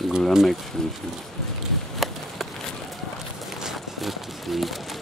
Gram extension. Just to see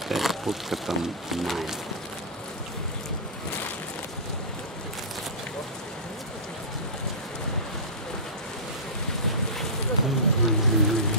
that put katam 9. Mm-hmm.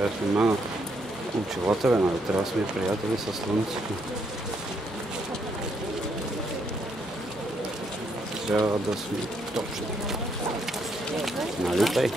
Май. Сега сме мана очилата, бе, нали? Трябва да сме приятели със слънцето. Трябва да сме точни. Нали тъй?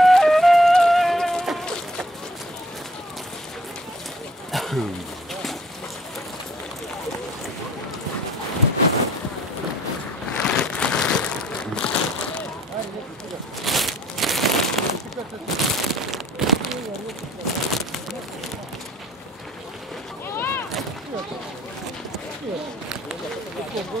Е,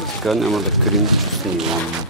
така няма да крием, че снимам.